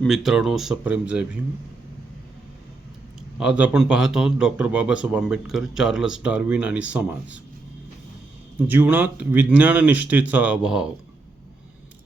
मित्रांनो सप्रेम जय भीम. आज आपण पाहत आहोत doctor Babasaheb Ambedkar Charles Darwin आणि समाज. जीवनात विज्ञाननिष्ठेचा अभाव.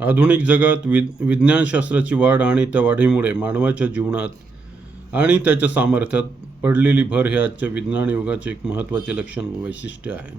आधुनिक जगात वि विज्ञानशास्त्राची वाढ आणि त्या वाढीमुळे मानवाच्या जीवनात आणि त्याच्या सामर्थ्यात पडलेली भर हे आजच्या विज्ञान युगाचे एक महत्त्वाचे लक्षण व वैशिष्ट्य आहे.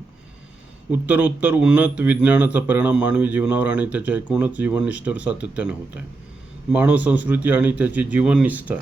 उत्तरोत्तर उन्नत विज्ञानाचा परिणाम मानवी जीवनावर आणि त्याच्या एकूणच जीवननिष्ठेवर सातत्याने होत आहे. मानव संस्कृती आणि त्याची जीवननिष्ठा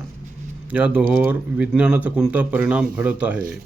या दोहोवर विज्ञानाचा कोणता परिणाम घडत आहे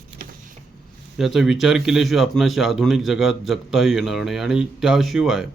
याचा विचार केल्याशिवाय आपणाशी आधुनिक जगात जगताही येणार नाही. आणि त्याशिवाय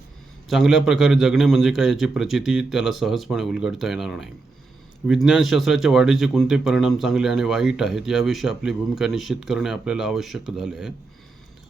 चांगल्या प्रकारे जगणे म्हणजे काय याची प्रचिती त्याला सहजपणे उलगडता येणार नाही. विज्ञानशास्त्राच्या वाढीचे कोणते परिणाम चांगले आणि वाईट आहेत याविषयी आपली भूमिका निश्चित करणे आपल्याला आवश्यक झाले आहे.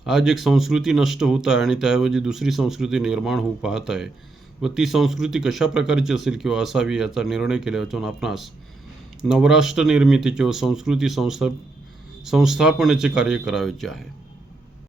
आज एक संस्कृती नष्ट होत आहे आणि त्याऐवजी दुसरी संस्कृती निर्माण होऊ पाहत आहे. व ती संस्कृती कशा प्रकारची असेल किंवा असावी याचा निर्णय केल्यापासून आपणास नवराष्ट्र निर्मितीचे व संस्कृती संस्था संस्थापनेचे कार्य करायचे आहे.